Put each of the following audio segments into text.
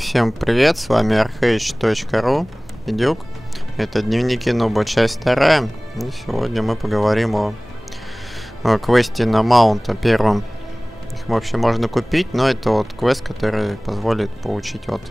Всем привет, с вами arch.ru и Дюк. Это дневники Нуба, часть вторая. И сегодня мы поговорим о, о квесте на маунта первом. Их вообще можно купить, но это вот квест, который позволит получить вот,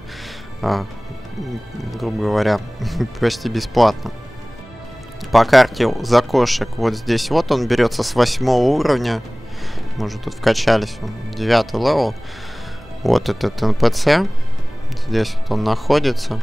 а, грубо говоря, почти бесплатно. По карте за кошек вот здесь вот он берется с восьмого уровня. Мы уже тут вкачались, девятый level. Вот этот NPC. Здесь вот он находится.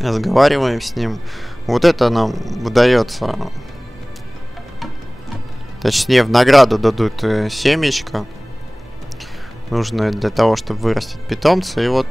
Разговариваем с ним. Вот это нам выдается. Точнее, в награду дадут э, семечко. Нужное для того, чтобы вырастить питомца. И вот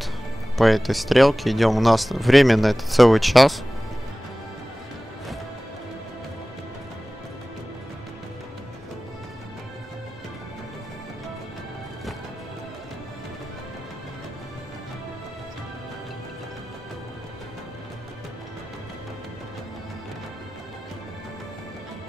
по этой стрелке идем. У нас временно это целый час.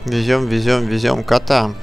Везем, везем, везем кота.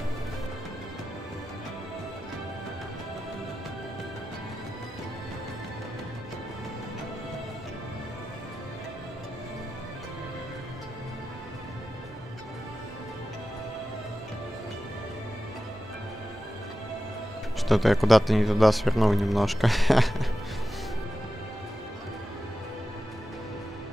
Что-то я куда-то не туда свернул немножко.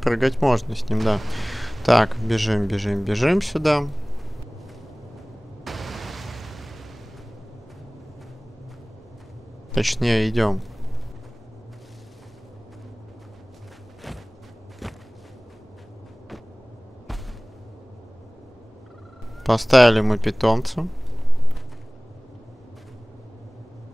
Прыгать можно с ним, да. Так, бежим, бежим, бежим сюда. Точнее, идем. Поставили мы питомца.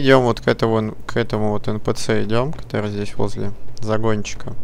Идем вот к этому, к этому вот НПЦ идем, который здесь возле загончика.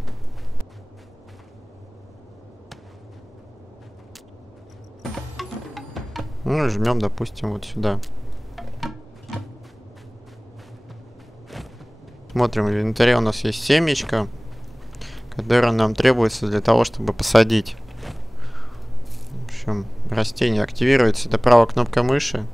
Ну и жмем, допустим, вот сюда. Смотрим, в инвентаре у нас есть семечко, которое нам требуется для того, чтобы посадить. В общем, растение активируется. Это правая кнопка мыши.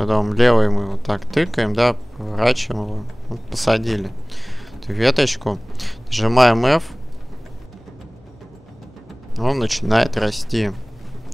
Потом левой мы вот так тыкаем, да, поворачиваем его. Вот посадили эту веточку. Нажимаем F. Он начинает расти.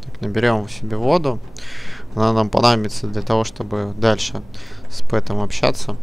Так, наберем себе воду. Она нам понадобится для того, чтобы дальше с пэтом общаться.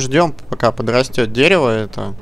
Ждем, пока подрастет дерево. Это,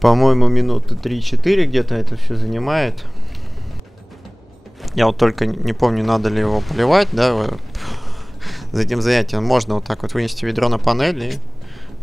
по-моему, минуты 3-4 где-то это все занимает. Я вот только не помню, надо ли его поливать, да, за этим занятием можно вот так вот вынести ведро на панель и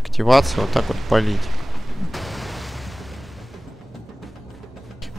активацию вот так вот полить.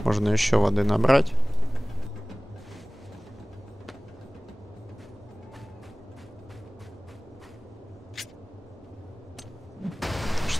Можно еще воды набрать.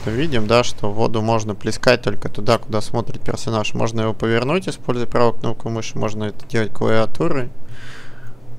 Что видим, да, что воду можно плескать только туда, куда смотрит персонаж. Можно его повернуть, используя правую кнопку мыши, можно это делать клавиатурой.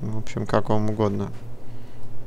В общем, как вам угодно.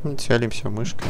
Ну, целимся мышкой.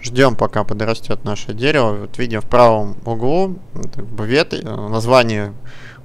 Ждем, пока подрастет наше дерево. Вот видим в правом углу ветвь, название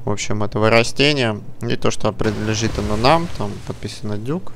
в общем, этого растения. И то, что принадлежит оно нам, там подписано Дюк.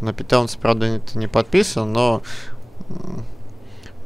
На питомце, правда, это не подписан, но...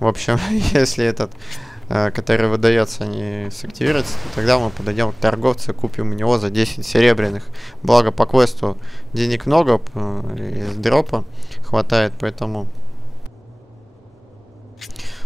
В общем, если этот, э, который выдается, не сактивируется, то тогда мы подойдем к торговцу и купим у него за 10 серебряных. Благо, по квесту денег много, э, из дропа хватает, поэтому...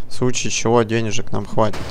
В случае чего денежек нам хватит.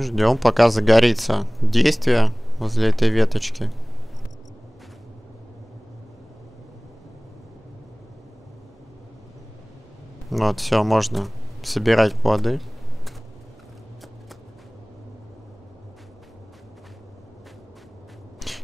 Ждем, пока загорится действие возле этой веточки. Вот, все, можно собирать плоды.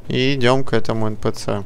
И идем к этому НПЦ.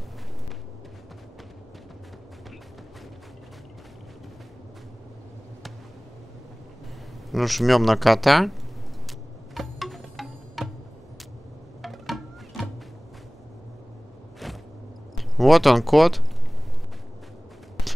Ну, жмем на кота. Вот он, код.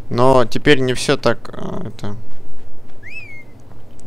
Но теперь не все так... А, это...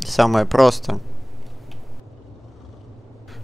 Самое просто.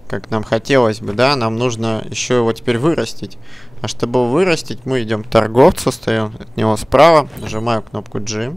Как нам хотелось бы, да? Нам нужно еще его теперь вырастить. А чтобы его вырастить, мы идем к торговцу, стоим от него справа, нажимаю кнопку G.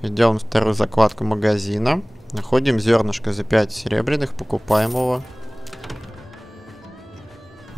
Идем вторую закладку магазина. Находим зернышко за 5 серебряных, покупаем его.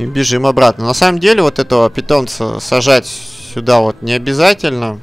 И бежим обратно. На самом деле, вот этого питомца сажать сюда вот не обязательно.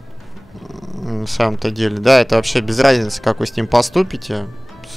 На самом-то деле, да, это вообще без разницы, как вы с ним поступите.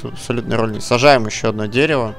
Абсолютно роль не. Сажаем еще одно дерево.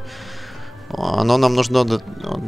Оно нам нужно до,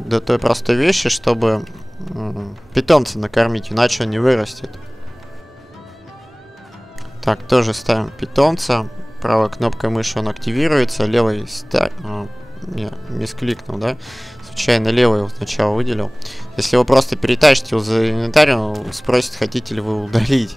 до той простой вещи, чтобы питомца накормить, иначе он не вырастет. Так, тоже ставим питомца. Правой кнопкой мыши он активируется, левой ста... А, не, мискликнул, да? Случайно левый его сначала выделил. Если вы просто перетащите его за инвентарь, он спросит, хотите ли вы удалить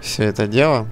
все это дело.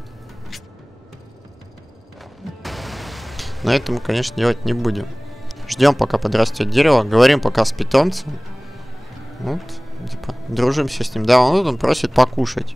Но это мы, конечно, делать не будем. Ждем, пока подрастет дерево. Говорим пока с питомцем. Вот, типа, дружимся с ним. Да, он, он просит покушать.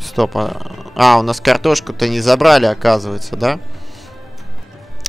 Стоп. А, а у нас картошку-то не забрали, оказывается, да?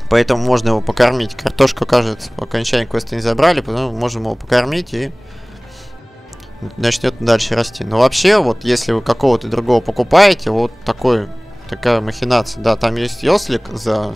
Поэтому можно его покормить. Картошку, кажется, по окончании квеста не забрали, поэтому можем его покормить и начнет дальше расти. Но вообще, вот если вы какого-то другого покупаете, вот такой, такая махинация. Да, там есть ёслик за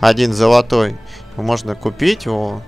один золотой. Можно купить его.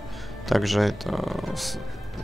Также это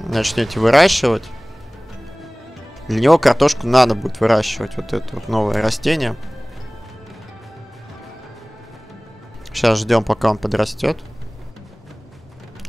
начнете выращивать. Для него картошку надо будет выращивать, вот это вот новое растение. Сейчас ждем, пока он подрастет.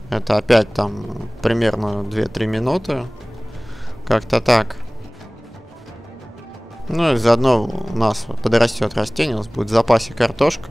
Это опять там примерно 2-3 минуты. Как-то так. Ну и заодно у нас подрастет растение, у нас будет в запасе картошка.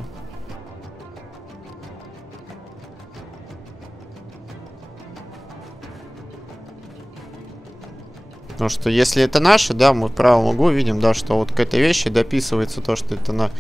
Потому что если это наши, да, мы в правом углу видим, да, что вот к этой вещи дописывается то, что это на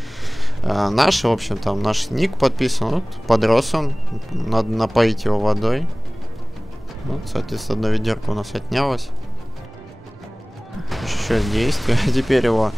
э, наши, в общем, там наш ник подписан. Вот, подрос он. Надо напоить его водой. Вот, соответственно, одно ведерко у нас отнялось. Еще действие. Теперь его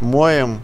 моем.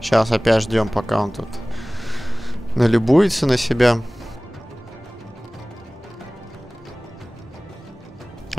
Сейчас опять ждем, пока он тут налюбуется на себя.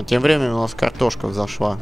Тем временем у нас картошка взошла.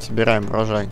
Собираем урожай.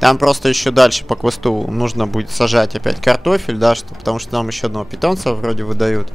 Там просто еще дальше по квесту нужно будет сажать опять картофель, да, что, потому что нам еще одного питомца вроде выдают,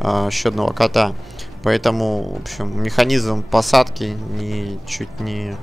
э, еще одного кота. Поэтому, в общем, механизм посадки ни, чуть не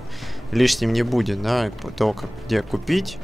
лишним не будет, да, того, как, где купить.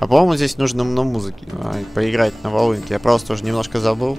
А по-моему здесь нужно на музыке а, поиграть на волынке. Я просто уже немножко забыл.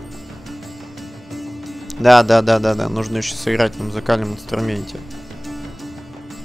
Да, да, да, да, да. Нужно еще сыграть на музыкальном инструменте.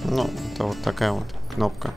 Ну, это вот такая вот кнопка.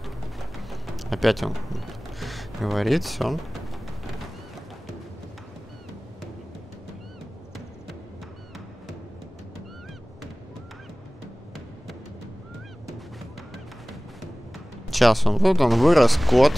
Опять он говорит, все. Сейчас он, вот он вырос, кот.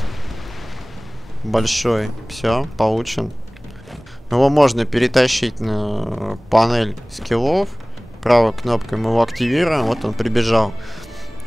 Большой. Все, получен. Его можно перетащить на панель скиллов. Правой кнопкой мы его активируем. Вот он прибежал.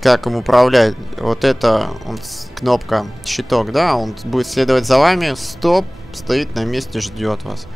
Как им управлять? Вот это он, кнопка щиток, да? Он будет следовать за вами. Стоп. Стоит на месте, ждет вас.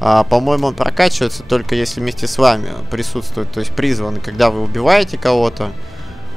А, По-моему, он прокачивается только если вместе с вами присутствует. То есть призван, когда вы убиваете кого-то.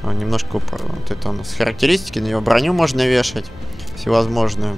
А, немножко вот это у нас характеристики, на него броню можно вешать, всевозможную.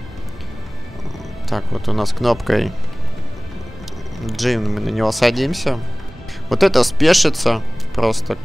Так, вот у нас кнопкой G мы на него садимся. Вот это спешится просто.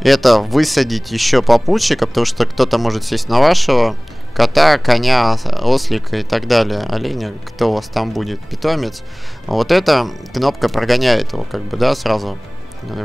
Это высадить еще попутчика, потому что кто-то может сесть на вашего кота, коня, ослика и так далее, оленя, кто у вас там будет, питомец. Вот эта кнопка прогоняет его, как бы, да, сразу.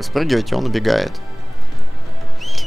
Спрыгиваете, он убегает.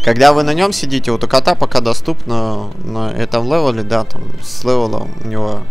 Когда вы на нем сидите, вот у кота пока доступно на этом левеле, да, там с левела у него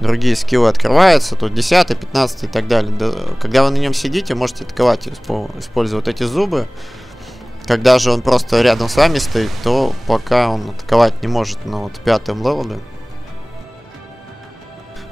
другие скиллы открываются, тут 10, 15 и так далее. Да, когда вы на нем сидите, можете атаковать, используя вот эти зубы. Когда же он просто рядом с вами стоит, то пока он атаковать не может на вот пятом левеле.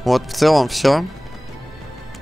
Вот в целом все.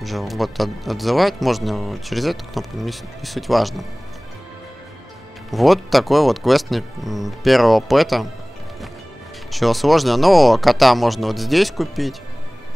Вот от, отзывать можно через эту кнопку, не суть важно. Вот такой вот квест первого пэта. Чего сложно. Но кота можно вот здесь купить.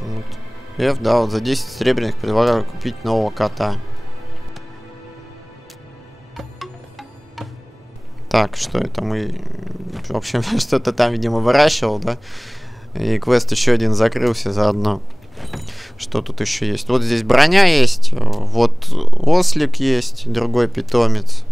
Вот. F, да, вот за 10 серебряных предлагаю купить нового кота. Так, что это мы... В общем, что-то там, видимо, выращивал, да? И квест еще один закрылся заодно. Что тут еще есть? Вот здесь броня есть. Вот ослик есть, другой питомец.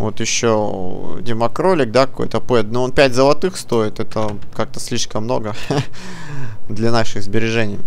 Вот еще демокролик, да, какой-то пэт. Но он 5 золотых стоит. Это как-то слишком много для наших сбережений.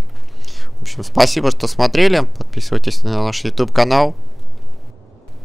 В общем, спасибо, что смотрели. Подписывайтесь на наш YouTube канал.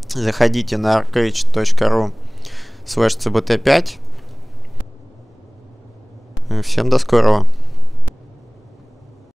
Заходите на arcade.ru slash cbt5. Всем до скорого.